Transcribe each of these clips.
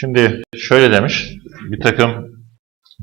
Şimdi şöyle demiş, bir takım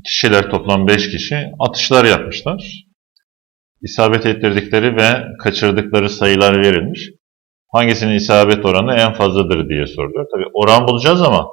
kişiler toplam 5 kişi atışlar yapmışlar. İsabet ettirdikleri ve kaçırdıkları sayılar verilmiş. Hangisinin isabet oranı en fazladır diye soruluyor. Tabii oran bulacağız ama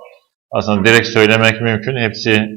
aslında direkt söylemek mümkün. Hepsi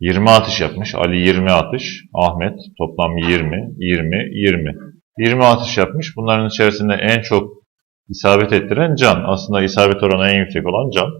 20 atış yapmış. Ali 20 atış, Ahmet toplam 20, 20, 20. 20 atış yapmış. Bunların içerisinde en çok isabet ettiren Can. Aslında isabet oranı en yüksek olan Can.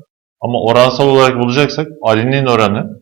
Ama oransal olarak bulacaksak Ali'nin oranı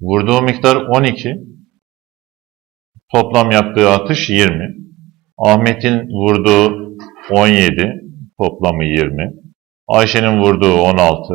vurduğu miktar 12, toplam yaptığı atış 20. Ahmet'in vurduğu 17, toplamı 20. Ayşe'nin vurduğu 16,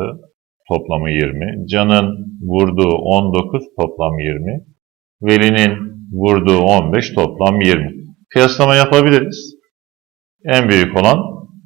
toplamı 20. Can'ın vurduğu 19, toplam 20. Veli'nin vurduğu 15, toplam 20. Kıyaslama yapabiliriz. En büyük olan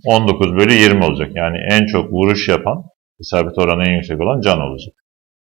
19 bölü 20 olacak. Yani en çok vuruş yapan, isabet oranı en yüksek olan Can olacak.